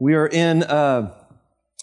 We are in uh,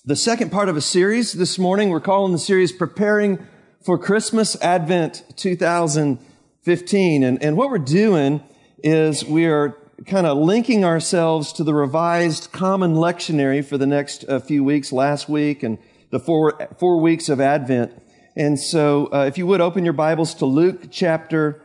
the second part of a series this morning. We're calling the series Preparing for Christmas Advent 2015. And, and what we're doing is we are kind of linking ourselves to the revised common lectionary for the next uh, few weeks, last week and the four, four weeks of Advent. And so uh, if you would open your Bibles to Luke chapter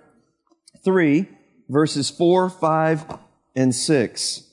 3, verses 4, 5, and 6.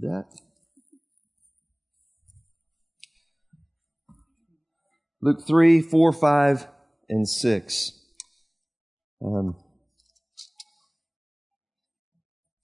That. Luke 3, 4, 5, and 6. Um,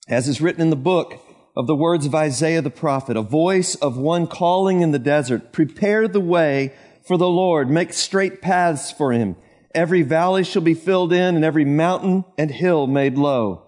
as is written in the book of the words of Isaiah the prophet, a voice of one calling in the desert, prepare the way for the Lord, make straight paths for him. Every valley shall be filled in and every mountain and hill made low.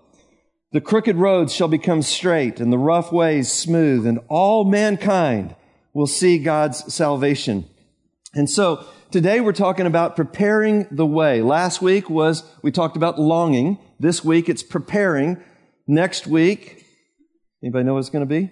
The crooked roads shall become straight and the rough ways smooth and all mankind will see God's salvation. And so today we're talking about preparing the way. Last week was, we talked about longing. This week it's preparing. Next week, anybody know what it's going to be?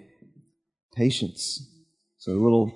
Patience. So a little,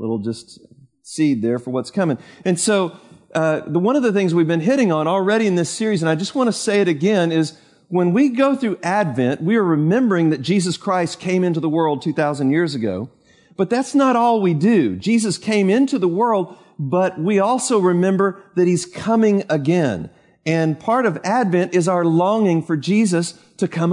little just seed there for what's coming. And so, uh, the, one of the things we've been hitting on already in this series, and I just want to say it again, is when we go through Advent, we are remembering that Jesus Christ came into the world 2,000 years ago. But that's not all we do. Jesus came into the world, but we also remember that he's coming again. And part of Advent is our longing for Jesus to come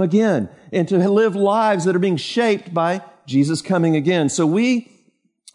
again and to live lives that are being shaped by Jesus coming again. So we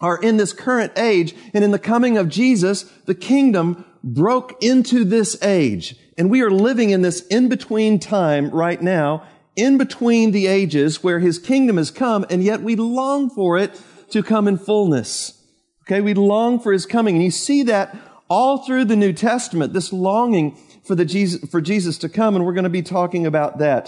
are in this current age, and in the coming of Jesus, the kingdom broke into this age. And we are living in this in-between time right now, in between the ages where his kingdom has come, and yet we long for it to come in fullness. Okay, we long for his coming. And you see that all through the New Testament, this longing for the Jesus, for Jesus to come, and we're going to be talking about that.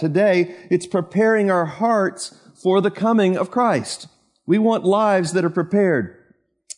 Today, it's preparing our hearts for the coming of Christ. We want lives that are prepared.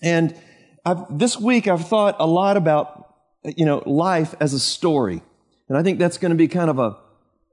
And I've, this week I've thought a lot about you know, life as a story. And I think that's going to be kind of a,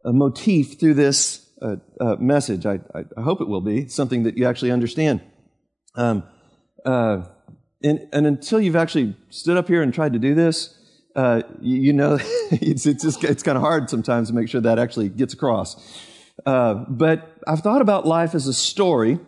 a motif through this uh, uh, message. I, I, hope it will be something that you actually understand. Um, uh, and, and, until you've actually stood up here and tried to do this, uh, you, you, know, it's, it's just, it's kind of hard sometimes to make sure that actually gets across. Uh, but I've thought about life as a story,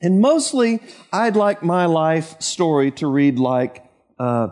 and mostly I'd like my life story to read like uh,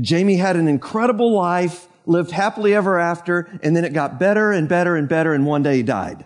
Jamie had an incredible life, lived happily ever after, and then it got better and better and better, and one day he died.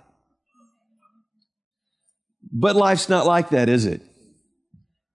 But life's not like that, is it?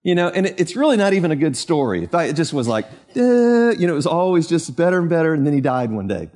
You know, and it's really not even a good story. If it just was like, eh, you know, it was always just better and better, and then he died one day.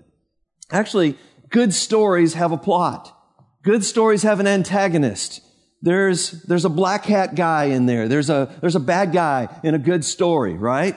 Actually, good stories have a plot. Good stories have an antagonist. There's, there's a black hat guy in there. There's a, there's a bad guy in a good story, right?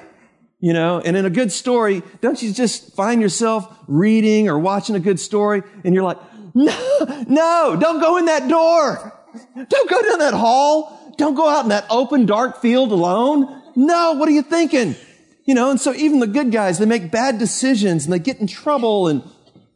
You know, and in a good story, don't you just find yourself reading or watching a good story and you're like, no, no, don't go in that door. Don't go down that hall. Don't go out in that open, dark field alone. No, what are you thinking? You know, and so even the good guys, they make bad decisions and they get in trouble and,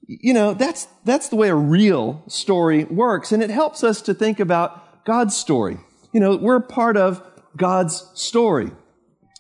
you know, that's, that's the way a real story works. And it helps us to think about God's story. You know, we're part of God's story.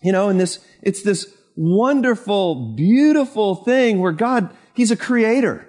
You know, and this, it's this wonderful, beautiful thing where God, He's a creator.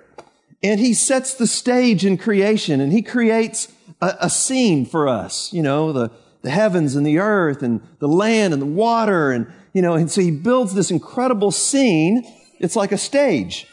And He sets the stage in creation and He creates a, a scene for us, you know, the, the heavens and the earth and the land and the water. And, you know, and so He builds this incredible scene. It's like a stage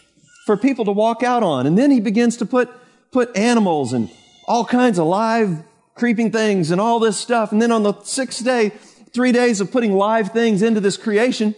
for people to walk out on. And then He begins to put, put animals and all kinds of live creeping things and all this stuff. And then on the sixth day, three days of putting live things into this creation,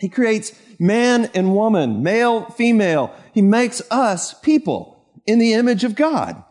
he creates man and woman, male, female. He makes us people in the image of God.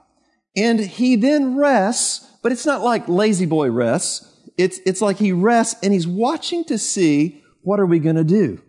And he then rests, but it's not like lazy boy rests. It's, it's like he rests and he's watching to see what are we going to do?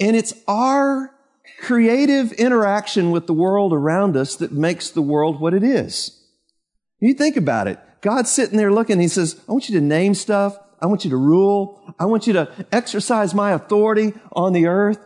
And it's our creative interaction with the world around us that makes the world what it is. You think about it. God's sitting there looking, he says, I want you to name stuff. I want you to rule. I want you to exercise my authority on the earth.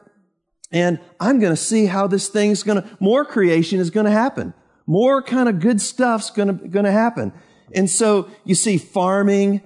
And I'm going to see how this thing's going to, more creation is going to happen. more kind of good stuff's gonna, gonna happen. And so you see farming,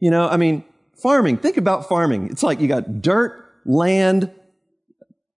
you know, I mean, farming, think about farming. It's like you got dirt, land.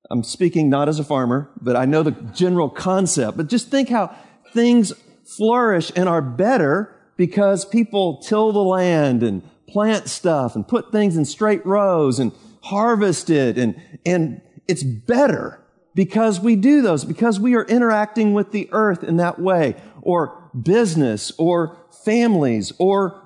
I'm speaking not as a farmer, but I know the general concept. But just think how things flourish and are better because people till the land and plant stuff and put things in straight rows and harvest it and, and it's better because we do those, because we are interacting with the earth in that way, or business, or families, or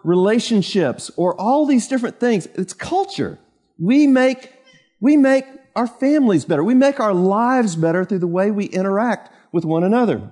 relationships, or all these different things. It's culture. We make, we make our families better. We make our lives better through the way we interact with one another.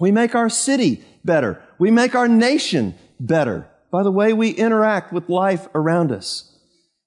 We make our city better. We make our nation better by the way we interact with life around us.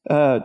Uh,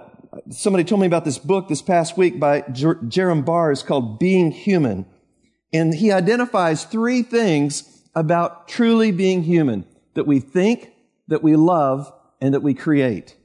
somebody told me about this book this past week by Jer- Jerram Barrs called Being Human. And he identifies three things about truly being human that we think, that we love, and that we create.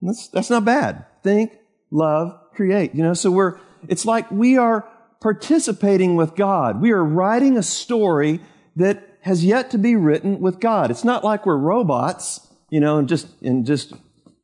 That's, that's not bad. Think, love, create. You know, so we're, it's like we are participating with God. We are writing a story that has yet to be written with God. It's not like we're robots, you know, and just, and just,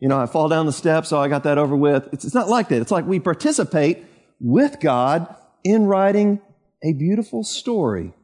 you know, I fall down the steps, so I got that over with. It's, it's not like that. It's like we participate with God in writing a beautiful story.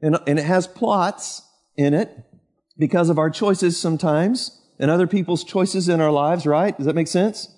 And, and it has plots in it because of our choices sometimes and other people's choices in our lives, right? Does that make sense?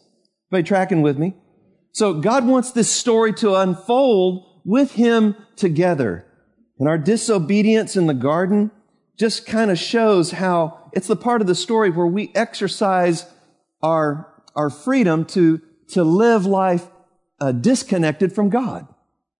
Everybody tracking with me? So God wants this story to unfold with Him together. And our disobedience in the garden just kind of shows how it's the part of the story where we exercise our, our freedom to, to live life uh, disconnected from God.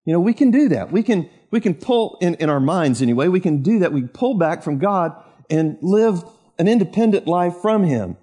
You know, we can do that. We can, we can pull, in, in our minds anyway, we can do that. We pull back from God and live an independent life from Him.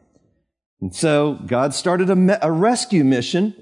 And so God started a, me- a rescue mission,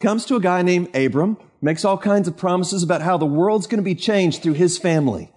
comes to a guy named Abram, makes all kinds of promises about how the world's going to be changed through his family.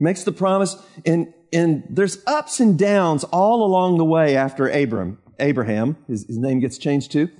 Makes the promise, and, and there's ups and downs all along the way after Abram, Abraham, his, his name gets changed too.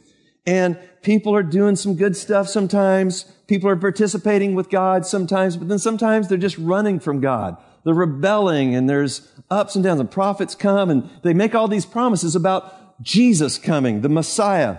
And people are doing some good stuff sometimes. People are participating with God sometimes, but then sometimes they're just running from God. They're rebelling and there's ups and downs. The prophets come and they make all these promises about Jesus coming, the Messiah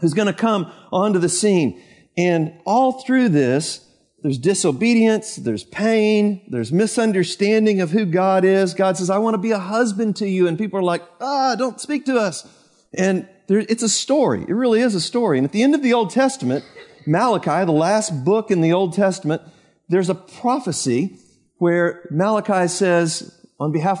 who's going to come onto the scene. And all through this, there's disobedience, there's pain, there's misunderstanding of who God is. God says, I want to be a husband to you. And people are like, ah, don't speak to us. And there, it's a story. It really is a story. And at the end of the Old Testament, Malachi, the last book in the Old Testament, there's a prophecy where Malachi says, on behalf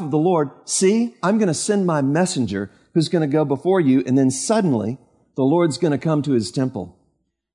of the Lord, see, I'm going to send my messenger who's going to go before you. And then suddenly the Lord's going to come to his temple.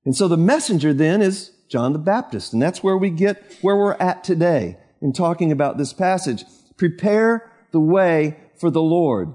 And so the messenger then is John the Baptist. And that's where we get where we're at today in talking about this passage. Prepare the way for the Lord.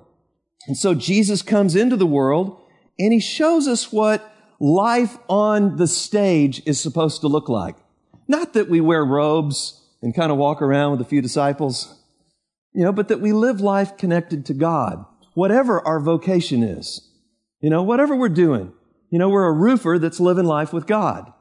And so Jesus comes into the world and he shows us what life on the stage is supposed to look like. Not that we wear robes and kind of walk around with a few disciples, you know, but that we live life connected to God, whatever our vocation is. You know, whatever we're doing, you know, we're a roofer that's living life with God.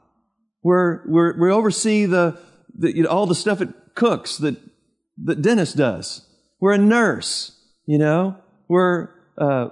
We're, we're, we oversee the, the you know, all the stuff it cooks that, that Dennis does. We're a nurse, you know, we're, uh,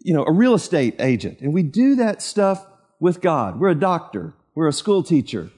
you know, a real estate agent. And we do that stuff with God. We're a doctor. We're a school teacher.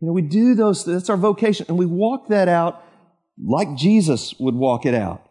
You know, we do those, that's our vocation. And we walk that out like Jesus would walk it out.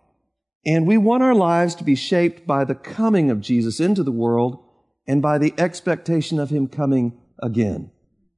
And we want our lives to be shaped by the coming of Jesus into the world and by the expectation of him coming again.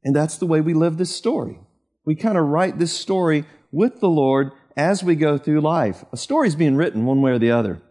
And that's the way we live this story. We kind of write this story with the Lord as we go through life. A story's being written one way or the other.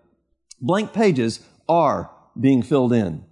Blank pages are being filled in.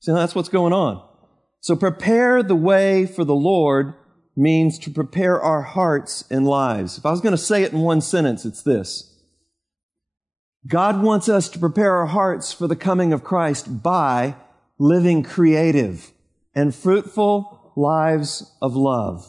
So that's what's going on. So prepare the way for the Lord means to prepare our hearts and lives. If I was going to say it in one sentence, it's this. God wants us to prepare our hearts for the coming of Christ by living creative and fruitful lives of love.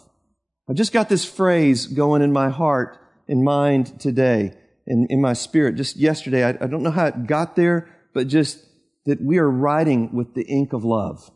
I've just got this phrase going in my heart and mind today and in my spirit just yesterday. I, I don't know how it got there, but just that we are writing with the ink of love.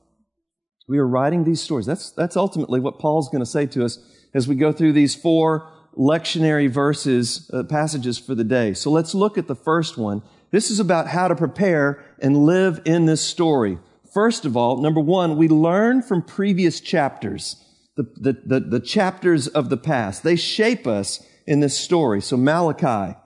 We are writing these stories. That's, that's ultimately what Paul's going to say to us as we go through these four lectionary verses, uh, passages for the day. So let's look at the first one. This is about how to prepare and live in this story. First of all, number one, we learn from previous chapters, the, the, the, the chapters of the past. They shape us in this story. So Malachi,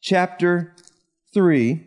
chapter 3,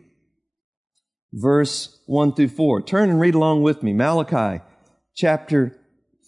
verse 1 through 4. Turn and read along with me. Malachi, chapter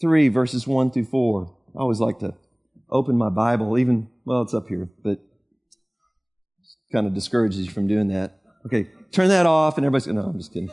3, verses 1 through 4. I always like to open my Bible, even, well, it's up here, but kind of discourages you from doing that. Okay, turn that off, and everybody's going, no, I'm just kidding.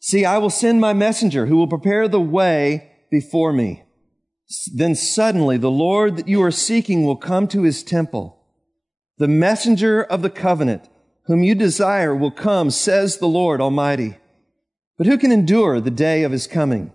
See, I will send my messenger who will prepare the way before me. Then suddenly the Lord that you are seeking will come to his temple. The messenger of the covenant whom you desire will come, says the Lord Almighty. But who can endure the day of his coming?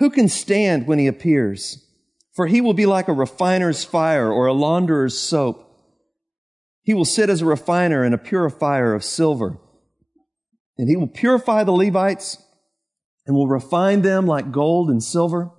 Who can stand when he appears? For he will be like a refiner's fire or a launderer's soap. He will sit as a refiner and a purifier of silver. And he will purify the Levites and will refine them like gold and silver.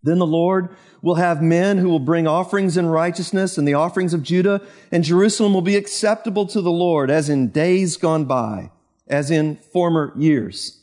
Then the Lord will have men who will bring offerings in righteousness and the offerings of Judah and Jerusalem will be acceptable to the Lord as in days gone by, as in former years.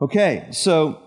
Okay, so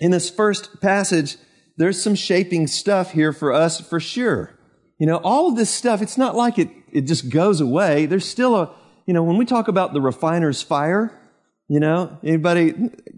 in this first passage, there's some shaping stuff here for us for sure. You know, all of this stuff, it's not like it, it just goes away. There's still a, you know, when we talk about the refiner's fire, you know, anybody,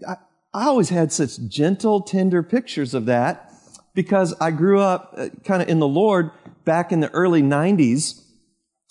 I, I always had such gentle, tender pictures of that because I grew up uh, kind of in the Lord back in the early 90s.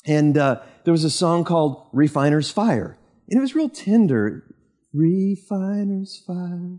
And uh, there was a song called Refiner's Fire. And it was real tender. Refiner's Fire,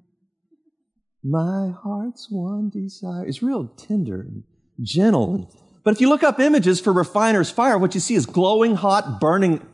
my heart's one desire. It's real tender and gentle. But if you look up images for Refiner's Fire, what you see is glowing, hot, burning,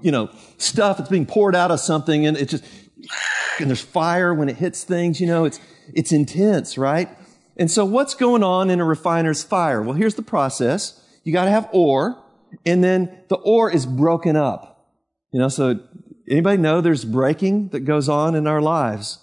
you know, stuff that's being poured out of something. And it's just, and there's fire when it hits things, you know, it's, it's intense, right? And so what's going on in a refiner's fire? Well, here's the process. You got to have ore, and then the ore is broken up. You know, so anybody know there's breaking that goes on in our lives?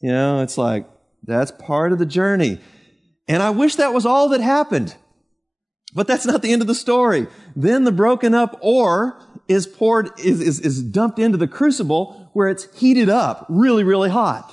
You know, it's like that's part of the journey. And I wish that was all that happened. But that's not the end of the story. Then the broken up ore is poured, is, is, is dumped into the crucible where it's heated up really, really hot.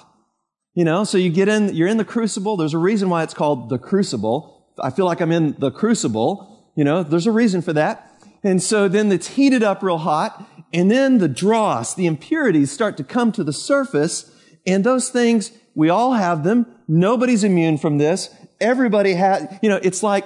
You know, so you get in, you're in the crucible. There's a reason why it's called the crucible. I feel like I'm in the crucible. You know, there's a reason for that. And so then it's heated up real hot. And then the dross, the impurities start to come to the surface. And those things, we all have them. Nobody's immune from this. Everybody has, you know, it's like,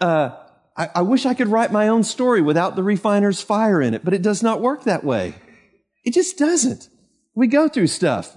uh, I, I wish I could write my own story without the refiner's fire in it, but it does not work that way. It just doesn't. We go through stuff.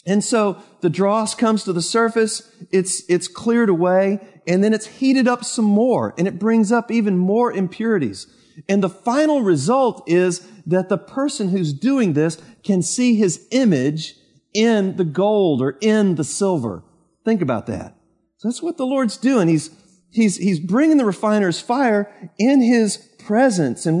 And so the dross comes to the surface, it's, it's cleared away, and then it's heated up some more, and it brings up even more impurities. And the final result is that the person who's doing this can see his image in the gold or in the silver. Think about that. So that's what the Lord's doing. He's, he's, he's bringing the refiner's fire in his presence. And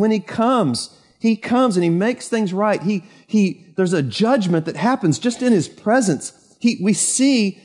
when he comes, he comes and he makes things right. He, he, there's a judgment that happens just in his presence. He, we see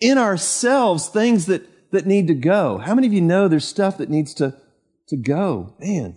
in ourselves things that, that need to go. How many of you know there's stuff that needs to, to go? Man,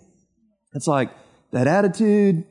it's like that attitude,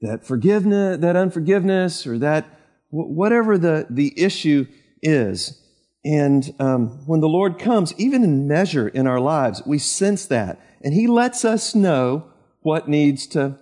that forgiveness, that unforgiveness, or that whatever the, the issue is. And um, when the Lord comes, even in measure in our lives, we sense that. And He lets us know what needs to,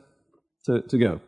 to, to go.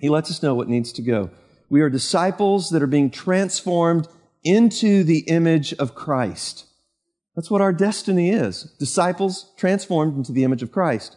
He lets us know what needs to go. We are disciples that are being transformed into the image of Christ. That's what our destiny is. Disciples transformed into the image of Christ.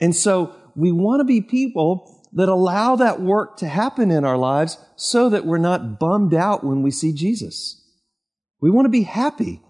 And so we want to be people that allow that work to happen in our lives so that we're not bummed out when we see Jesus. We want to be happy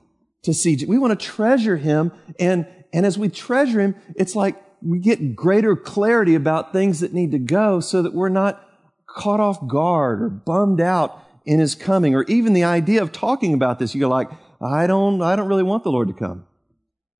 to see, Jesus. we want to treasure Him. And, and as we treasure Him, it's like we get greater clarity about things that need to go so that we're not caught off guard or bummed out in his coming or even the idea of talking about this you go like i don't i don't really want the lord to come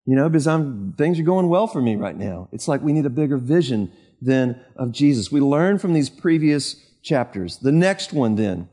you know because i'm things are going well for me right now it's like we need a bigger vision then of jesus we learn from these previous chapters the next one then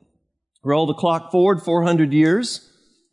roll the clock forward 400 years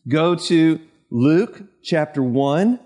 Go to Luke chapter 1.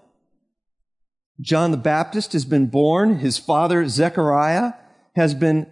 John the Baptist has been born. His father, Zechariah, has been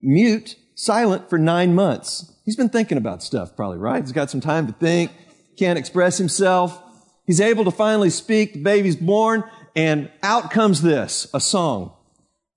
mute, silent for nine months. He's been thinking about stuff, probably, right? He's got some time to think, can't express himself. He's able to finally speak. The baby's born, and out comes this a song.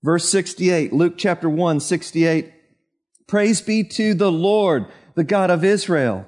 Verse 68, Luke chapter 1, 68. Praise be to the Lord, the God of Israel,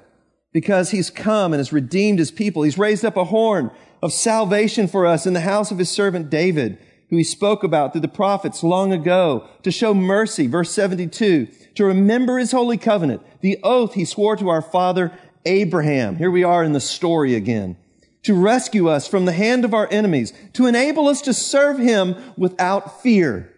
because he's come and has redeemed his people. He's raised up a horn of salvation for us in the house of his servant David, who he spoke about through the prophets long ago to show mercy. Verse 72, to remember his holy covenant, the oath he swore to our father Abraham. Here we are in the story again. To rescue us from the hand of our enemies, to enable us to serve him without fear.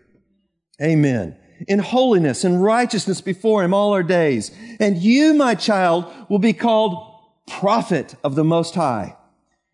Amen. In holiness and righteousness before him all our days. And you, my child, will be called prophet of the Most High.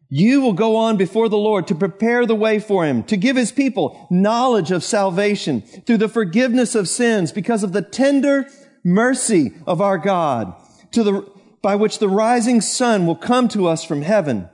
You will go on before the Lord to prepare the way for him, to give his people knowledge of salvation through the forgiveness of sins because of the tender mercy of our God, to the, by which the rising sun will come to us from heaven,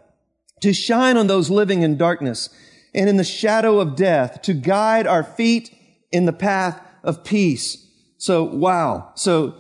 to shine on those living in darkness and in the shadow of death, to guide our feet in the path of peace. So, wow. So,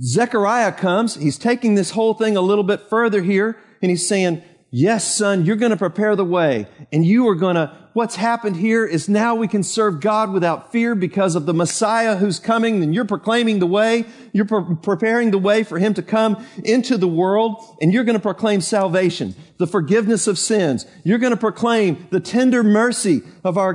Zechariah comes. He's taking this whole thing a little bit further here, and he's saying, Yes, son, you're going to prepare the way and you are going to, what's happened here is now we can serve God without fear because of the Messiah who's coming and you're proclaiming the way. You're pre- preparing the way for him to come into the world and you're going to proclaim salvation, the forgiveness of sins. You're going to proclaim the tender mercy of our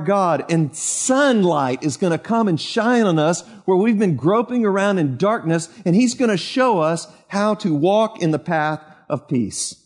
God and sunlight is going to come and shine on us where we've been groping around in darkness and he's going to show us how to walk in the path of peace.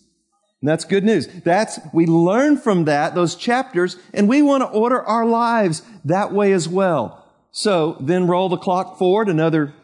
And that's good news. That's, we learn from that, those chapters, and we want to order our lives that way as well. So then roll the clock forward another,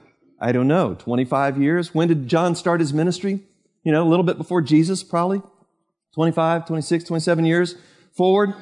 I don't know, 25 years. When did John start his ministry? You know, a little bit before Jesus, probably. 25, 26, 27 years forward.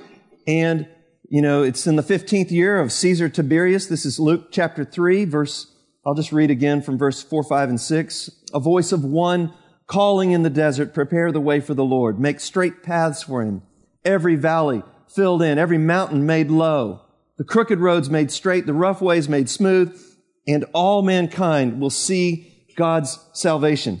And, you know, it's in the 15th year of Caesar Tiberius. This is Luke chapter 3, verse, I'll just read again from verse 4, 5, and 6. A voice of one calling in the desert, prepare the way for the Lord, make straight paths for him, every valley filled in, every mountain made low, the crooked roads made straight, the rough ways made smooth, and all mankind will see God's salvation.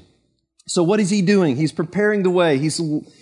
So what is he doing? He's preparing the way. He's,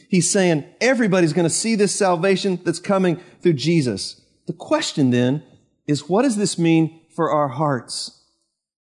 he's saying everybody's going to see this salvation that's coming through Jesus. The question then is what does this mean for our hearts?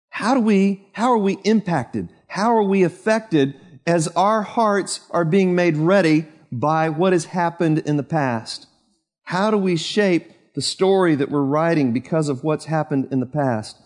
How do we, how are we impacted? How are we affected as our hearts are being made ready by what has happened in the past. How do we shape the story that we're writing because of what's happened in the past?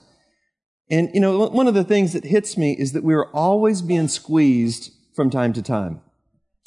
And, you know, one of the things that hits me is that we're always being squeezed from time to time.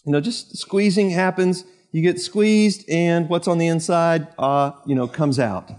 You know, just squeezing happens. You get squeezed and what's on the inside, uh, you know, comes out.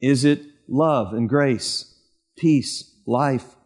Is it love and grace, peace, life,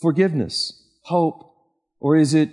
forgiveness, hope? Or is it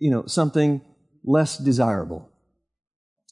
you know, something less desirable,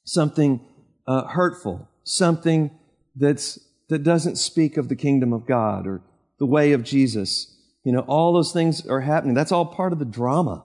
something uh, hurtful, something that's, that doesn't speak of the kingdom of God or the way of Jesus. You know, all those things are happening. That's all part of the drama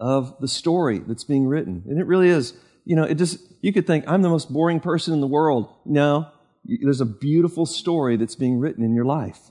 of the story that's being written. And it really is, you know, it just, you could think, I'm the most boring person in the world. No, there's a beautiful story that's being written in your life.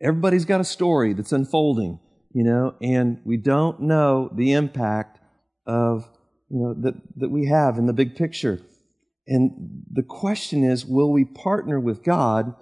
Everybody's got a story that's unfolding you know, and we don't know the impact of, you know, that, that we have in the big picture. And the question is, will we partner with God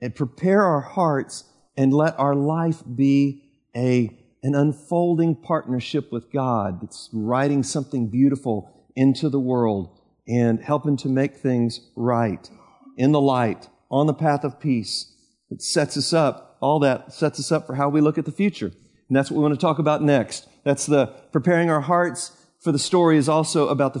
and prepare our hearts and let our life be a, an unfolding partnership with God that's writing something beautiful into the world and helping to make things right in the light, on the path of peace that sets us up, all that sets us up for how we look at the future. And that's what we want to talk about next. That's the preparing our hearts for the story is also about the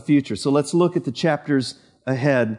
future. So let's look at the chapters ahead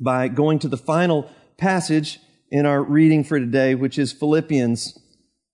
by going to the final passage in our reading for today, which is Philippians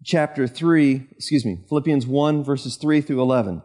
chapter 3, excuse me, Philippians 1 verses 3 through 11.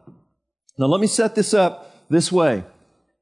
Now let me set this up this way.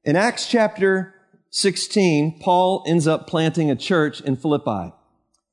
In Acts chapter 16, Paul ends up planting a church in Philippi.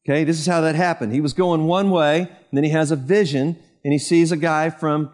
Okay, this is how that happened. He was going one way, and then he has a vision, and he sees a guy from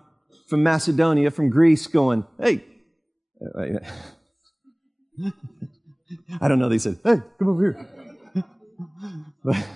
from Macedonia, from Greece, going, hey, I don't know. They said, hey, come over here.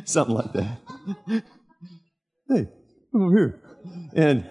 Something like that. hey, come over here. And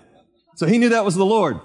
so he knew that was the Lord.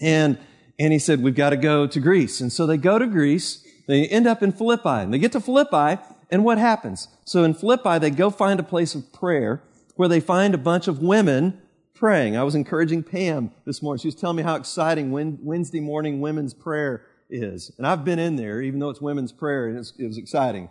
And, and he said, we've got to go to Greece. And so they go to Greece. They end up in Philippi. And they get to Philippi, and what happens? So in Philippi, they go find a place of prayer where they find a bunch of women praying. I was encouraging Pam this morning. She was telling me how exciting Wednesday morning women's prayer is. And I've been in there, even though it's women's prayer, and it was exciting.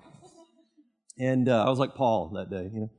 And uh, I was like Paul that day, you know.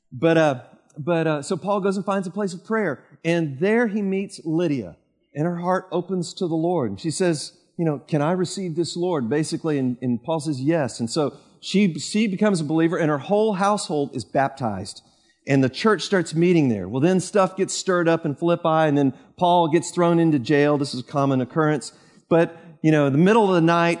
But, uh, but uh, so Paul goes and finds a place of prayer, and there he meets Lydia, and her heart opens to the Lord. And she says, you know, can I receive this Lord? Basically, and, and Paul says yes. And so she, she becomes a believer, and her whole household is baptized and the church starts meeting there. Well, then stuff gets stirred up in Philippi, and then Paul gets thrown into jail. This is a common occurrence. But, you know, in the middle of the night,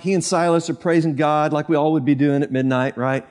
he and Silas are praising God like we all would be doing at midnight, right?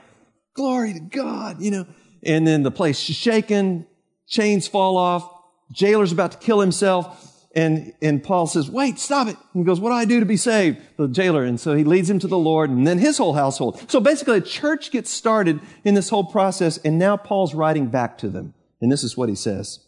Glory to God, you know. And then the place is shaken, chains fall off, jailer's about to kill himself. And, and Paul says, wait, stop it. And he goes, what do I do to be saved? The jailer. And so he leads him to the Lord and then his whole household. So basically a church gets started in this whole process and now Paul's writing back to them. And this is what he says.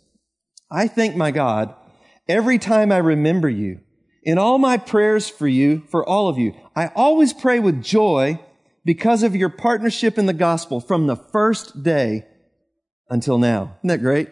I thank my God every time I remember you. In all my prayers for you, for all of you, I always pray with joy because of your partnership in the gospel from the first day until now. Isn't that great?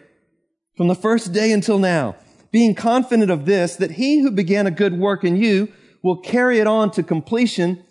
From the first day until now being confident of this, that he who began a good work in you will carry it on to completion.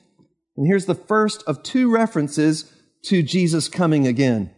And here's the first of two references to Jesus coming again.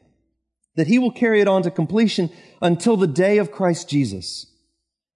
That he will carry it on to completion until the day of Christ Jesus.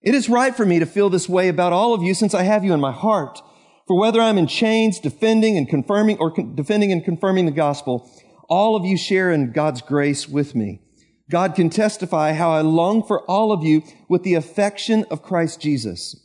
It is right for me to feel this way about all of you since I have you in my heart. For whether I'm in chains, defending and confirming, or con- defending and confirming the gospel, all of you share in God's grace with me. God can testify how I long for all of you with the affection of Christ Jesus.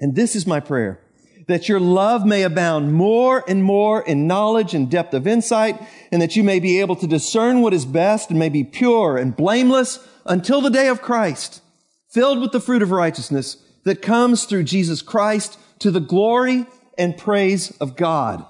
And this is my prayer, that your love may abound more and more in knowledge and depth of insight, and that you may be able to discern what is best and may be pure and blameless until the day of Christ, filled with the fruit of righteousness that comes through Jesus Christ to the glory and praise of God.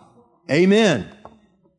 Amen.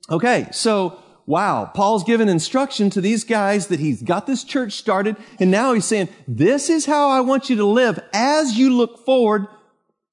Okay, so wow, Paul's given instruction to these guys that he's got this church started, and now he's saying, this is how I want you to live as you look forward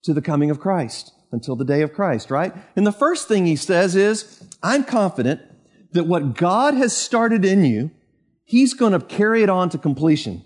to the coming of Christ until the day of Christ, right? And the first thing he says is, I'm confident that what God has started in you, he's going to carry it on to completion.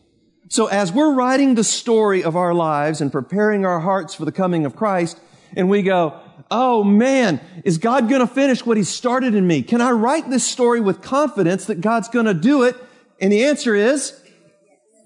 So as we're writing the story of our lives and preparing our hearts for the coming of Christ, and we go, oh man, is God going to finish what He started in me? Can I write this story with confidence that God's going to do it? And the answer is,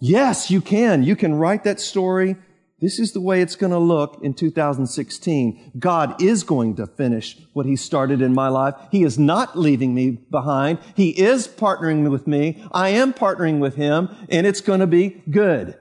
yes, you can. You can write that story. This is the way it's going to look in 2016. God is going to finish what He started in my life. He is not leaving me behind. He is partnering with me. I am partnering with Him, and it's going to be good.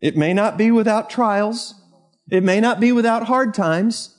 It may not be without trials. It may not be without hard times,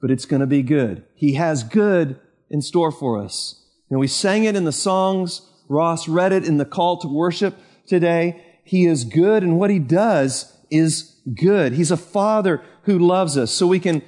but it's going to be good. He has good in store for us. And we sang it in the songs. Ross read it in the call to worship today. He is good and what he does is good. He's a father who loves us. So we can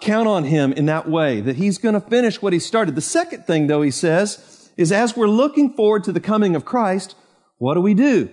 count on him in that way that he's going to finish what he started. The second thing though he says is as we're looking forward to the coming of Christ, what do we do?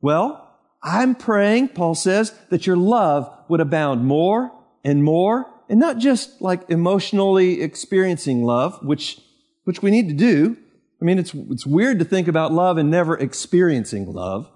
Well, I'm praying, Paul says, that your love would abound more and more, and not just like emotionally experiencing love, which, which we need to do. I mean, it's, it's weird to think about love and never experiencing love.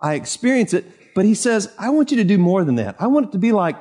I experience it, but he says, I want you to do more than that. I want it to be like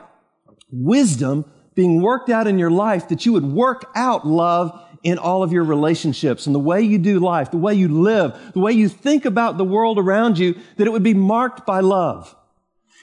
wisdom being worked out in your life that you would work out love in all of your relationships and the way you do life, the way you live, the way you think about the world around you, that it would be marked by love.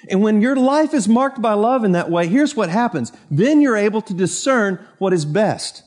And when your life is marked by love in that way, here's what happens. Then you're able to discern what is best.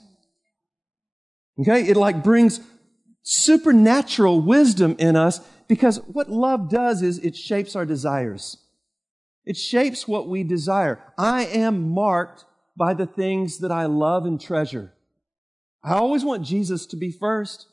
Okay? It like brings supernatural wisdom in us because what love does is it shapes our desires. It shapes what we desire. I am marked by the things that I love and treasure. I always want Jesus to be first.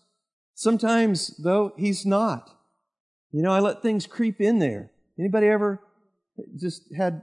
Sometimes, though, He's not. You know, I let things creep in there. Anybody ever just had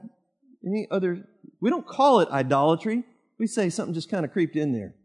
any other? We don't call it idolatry. We say something just kind of creeped in there.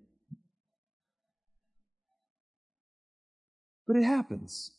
But it happens.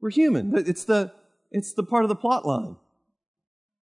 We're human. It's the, it's the part of the plot line.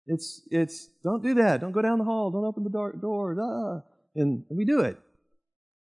It's, it's, don't do that. Don't go down the hall. Don't open the door. door ah. And we do it.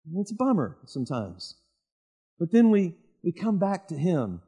And it's a bummer sometimes. But then we, we come back to Him.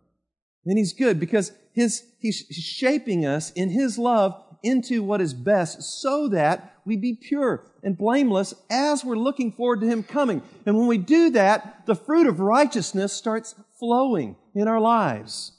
And He's good because his, He's shaping us in His love into what is best so that we be pure and blameless as we're looking forward to Him coming. And when we do that, the fruit of righteousness starts flowing in our lives.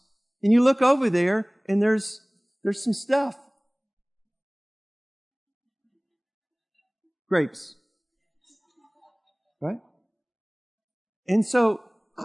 And you look over there and there's, there's some stuff. Grapes. Right? And so I,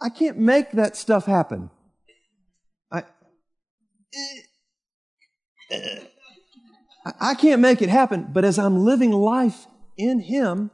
I can't make that stuff happen. I, I can't make it happen, but as I'm living life in Him,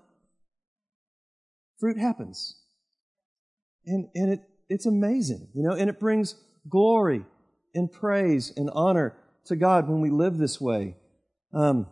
fruit happens. And, and it, it's amazing, you know, and it brings glory and praise and honor to God when we live this way. Um,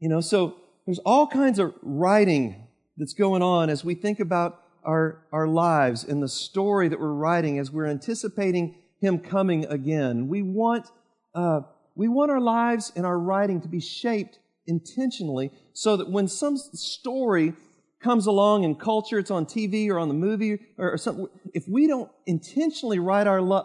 you know, so there's all kinds of writing that's going on as we think about our, our lives and the story that we're writing as we're anticipating Him coming again. We want, uh, we want our lives and our writing to be shaped intentionally so that when some story comes along in culture, it's on TV or on the movie or, or something, if we don't intentionally write our lo-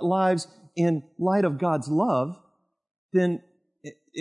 lives in light of God's love, then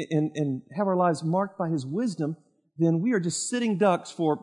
and, and have our lives marked by His wisdom, then we are just sitting ducks for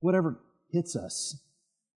whatever hits us,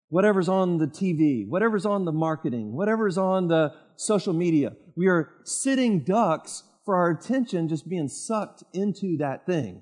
whatever's on the TV, whatever's on the marketing, whatever's on the social media. We are sitting ducks for our attention just being sucked into that thing.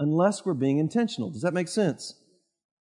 Unless we're being intentional. Does that make sense?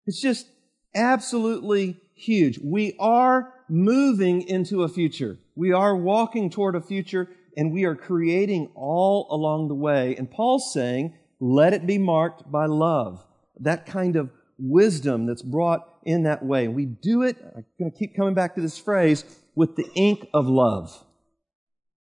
It's just absolutely huge. We are moving into a future. We are walking toward a future and we are creating all along the way. And Paul's saying, let it be marked by love. That kind of wisdom that's brought in that way. We do it, I'm going to keep coming back to this phrase, with the ink of love.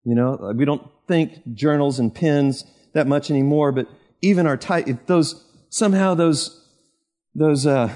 You know, we don't think journals and pens that much anymore, but even our type, those, somehow those, those, uh,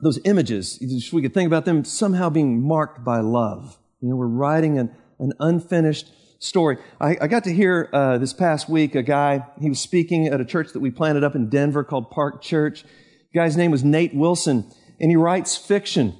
those images, we could think about them somehow being marked by love. You know, we're writing an, an unfinished story. I, I got to hear uh, this past week a guy, he was speaking at a church that we planted up in Denver called Park Church. The guy's name was Nate Wilson, and he writes fiction.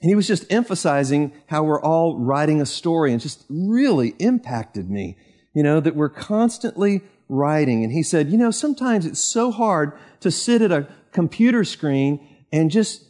And he was just emphasizing how we're all writing a story and just really impacted me, you know, that we're constantly writing. And he said, you know, sometimes it's so hard to sit at a computer screen and just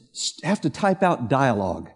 have to type out dialogue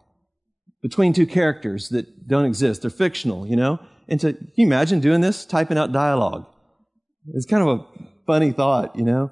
between two characters that don't exist. They're fictional, you know? And to, can you imagine doing this, typing out dialogue? It's kind of a funny thought, you know?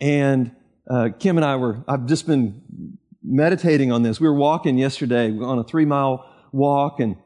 And uh, Kim and I were, I've just been meditating on this. We were walking yesterday on a three mile walk, and,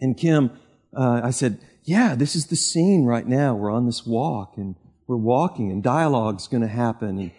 and Kim, uh, I said, Yeah, this is the scene right now. We're on this walk, and we're walking, and dialogue's going to happen. And,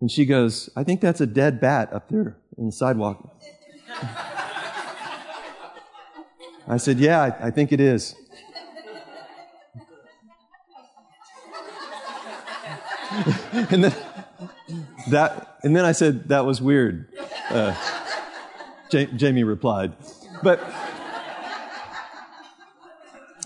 and she goes, I think that's a dead bat up there in the sidewalk. I said, Yeah, I, I think it is. and then that, and then I said that was weird. Uh, Jamie replied, but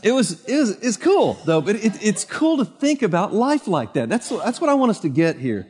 it was, it was it's cool though. But it, it's cool to think about life like that. That's that's what I want us to get here.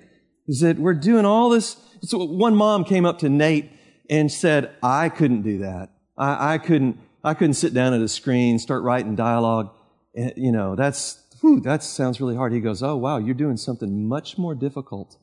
Is that we're doing all this. So one mom came up to Nate and said, "I couldn't do that. I, I couldn't. I couldn't sit down at a screen, start writing dialogue. And, you know, that's whew, that sounds really hard. He goes, Oh, wow, you're doing something much more difficult.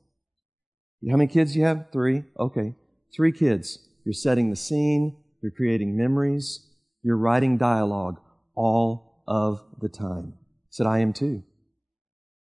How many kids do you have? Three? Okay. Three kids. You're setting the scene, you're creating memories, you're writing dialogue all of the time. Said, I am too.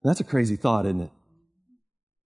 That's a crazy thought, isn't it?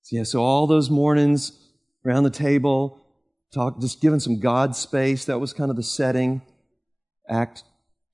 So, yeah, so all those mornings around the table, talk, just giving some God space, that was kind of the setting. Act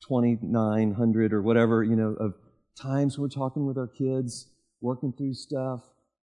2900 or whatever, you know, of times we're talking with our kids, working through stuff.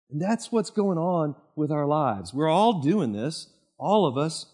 And that's what's going on with our lives. We're all doing this, all of us.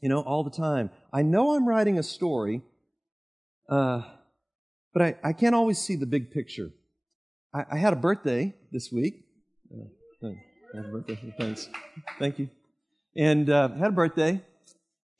you know, all the time. I know I'm writing a story, uh, but I, I can't always see the big picture. I, I had a birthday this week. Uh, happy birthday. Thanks. Thank you. And uh, had a birthday.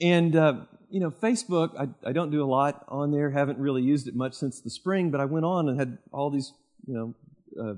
And, uh, you know, Facebook, I, I don't do a lot on there. Haven't really used it much since the spring, but I went on and had all these, you know, uh,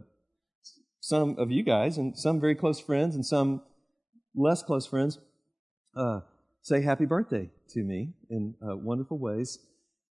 some of you guys and some very close friends and some less close friends uh, say happy birthday to me in uh, wonderful ways.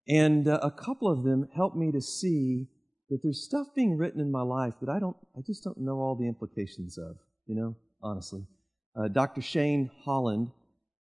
And uh, a couple of them helped me to see that there's stuff being written in my life that I don't, I just don't know all the implications of, you know, honestly. Uh, Dr. Shane Holland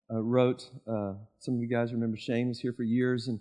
uh, wrote, uh, some of you guys remember Shane was here for years and,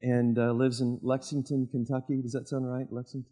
and lives in Lexington, Kentucky. Does that sound right? Lexington?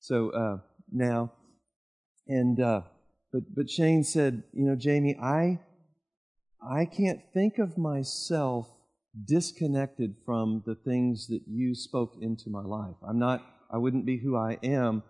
so now, and uh, but but Shane said, you know, Jamie, I I can't think of myself disconnected from the things that you spoke into my life. I'm not, I wouldn't be who I am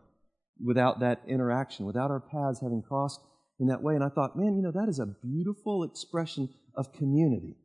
without that interaction, without our paths having crossed in that way. And I thought, man, you know, that is a beautiful expression of community.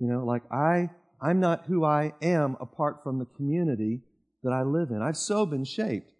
You know, like I, I'm not who I am apart from the community that I live in. I've so been shaped.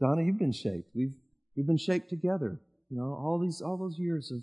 Donna, you've been shaped. We've, we've been shaped together. You know, all these, all those years of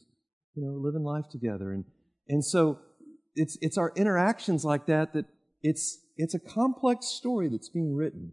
you know, living life together. And, and so it's, it's our interactions like that that it's, it's a complex story that's being written.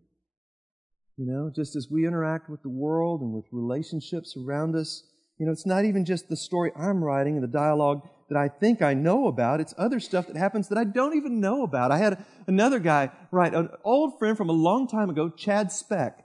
You know, just as we interact with the world and with relationships around us, you know, it's not even just the story I'm writing and the dialogue that I think I know about. It's other stuff that happens that I don't even know about. I had another guy write, an old friend from a long time ago, Chad Speck.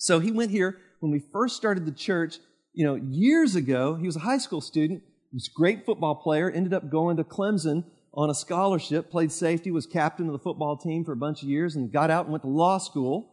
So he went here when we first started the church you know, years ago, he was a high school student, he was a great football player, ended up going to Clemson on a scholarship, played safety, was captain of the football team for a bunch of years, and got out and went to law school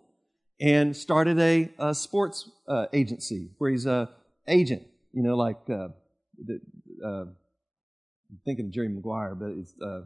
and started a, a sports uh, agency where he's a agent, you know, like, uh, the, uh, I'm thinking of Jerry Maguire, but it's uh,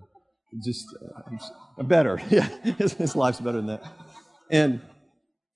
just uh, better. Yeah, his, his life's better than that. And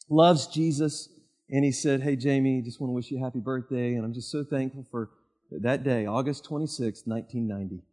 loves Jesus and he said, Hey, Jamie, just want to wish you a happy birthday. And I'm just so thankful for that day, August 26, 1990,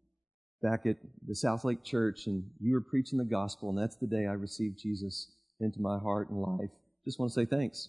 back at the South Lake Church. And you were preaching the gospel. And that's the day I received Jesus into my heart and life. Just want to say thanks.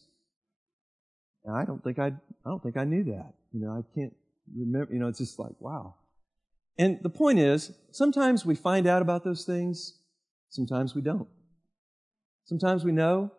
And I don't think I, I don't think I knew that. You know, I can't remember, you know, it's just like, wow. And the point is, sometimes we find out about those things, sometimes we don't. Sometimes we know,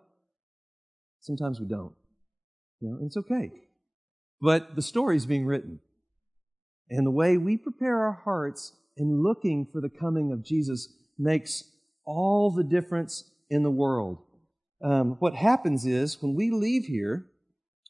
sometimes we don't. You know, it's okay. But the story is being written. And the way we prepare our hearts in looking for the coming of Jesus makes all the difference in the world. Um, what happens is when we leave here,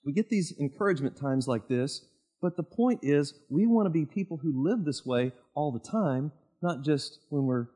we get these encouragement times like this, but the point is we want to be people who live this way all the time, not just when we're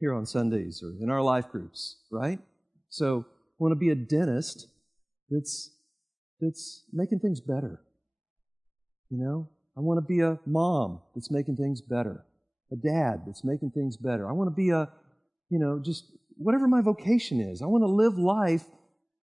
here on Sundays or in our life groups, right? So want to be a dentist that's that's making things better. You know, I want to be a mom that's making things better, a dad that's making things better. I want to be a, you know, just whatever my vocation is. I want to live life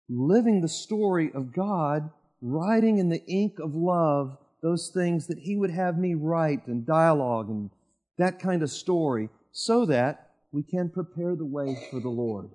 living the story of God, writing in the ink of love those things that He would have me write and dialogue and that kind of story so that we can prepare the way for the Lord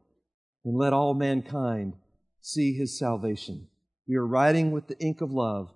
and let all mankind see His salvation. We are writing with the ink of love.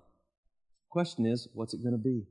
Question is, what's it going to be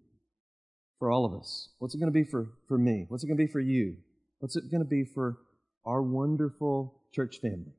for all of us? What's it going to be for, for me? What's it going to be for you? What's it going to be for our wonderful church family?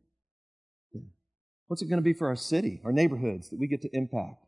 What's it going to be for our city, our neighborhoods that we get to impact,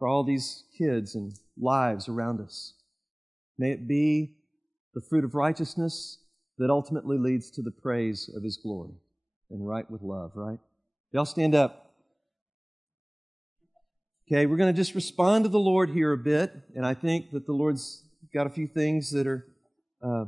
for all these kids and lives around us? May it be the fruit of righteousness that ultimately leads to the praise of His glory and write with love, right? Y'all stand up. Okay, we're going to just respond to the Lord here a bit, and I think that the Lord's got a few things that are uh,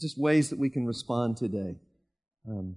just ways that we can respond today. Um,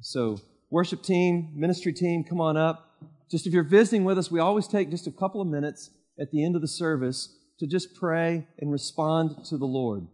so, worship team, ministry team, come on up. Just if you're visiting with us, we always take just a couple of minutes at the end of the service to just pray and respond to the Lord.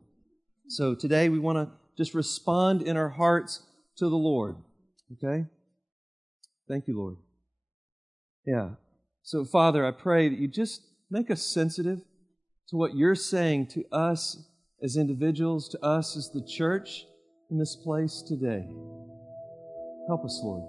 So, today we want to just respond in our hearts to the Lord. Okay? Thank you, Lord. Yeah. So, Father, I pray that you just make us sensitive to what you're saying to us as individuals, to us as the church in this place today. Help us, Lord.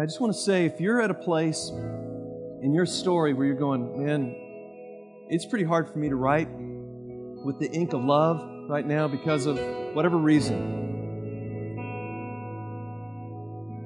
I just want to say if you're at a place in your story where you're going, man, it's pretty hard for me to write with the ink of love right now because of whatever reason,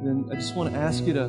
then I just want to ask you to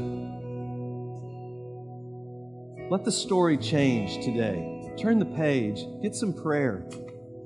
let the story change today. Turn the page, get some prayer,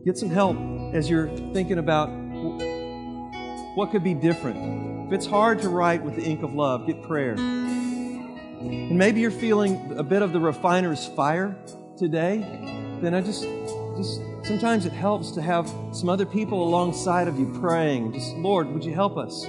get some help as you're thinking about what could be different. If it's hard to write with the ink of love, get prayer. And maybe you're feeling a bit of the refiner's fire today, then I just just sometimes it helps to have some other people alongside of you praying. Just Lord, would you help us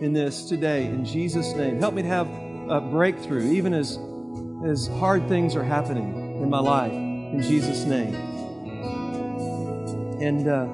in this today in Jesus' name? Help me to have a breakthrough, even as as hard things are happening in my life in Jesus' name. And uh,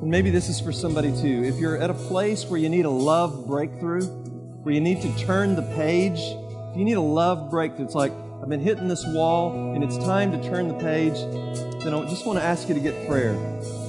and maybe this is for somebody too. If you're at a place where you need a love breakthrough, where you need to turn the page, if you need a love breakthrough, it's like I've been hitting this wall and it's time to turn the page, then I just want to ask you to get prayer.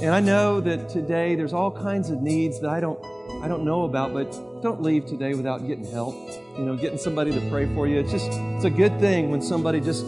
And I know that today there's all kinds of needs that I don't I don't know about, but don't leave today without getting help. You know, getting somebody to pray for you. It's just it's a good thing when somebody just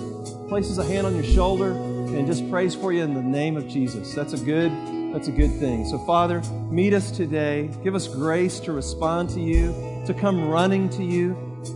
places a hand on your shoulder and just prays for you in the name of Jesus. That's a good that's a good thing. So Father, meet us today. Give us grace to respond to you, to come running to you.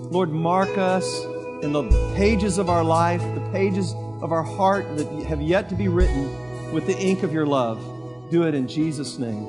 Lord, mark us in the pages of our life, the pages of our heart that have yet to be written with the ink of your love. Do it in Jesus' name.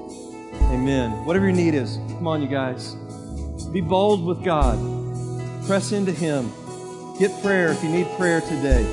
Amen. Whatever your need is, come on, you guys. Be bold with God. Press into Him. Get prayer if you need prayer today.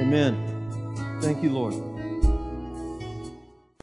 Amen. Thank you, Lord.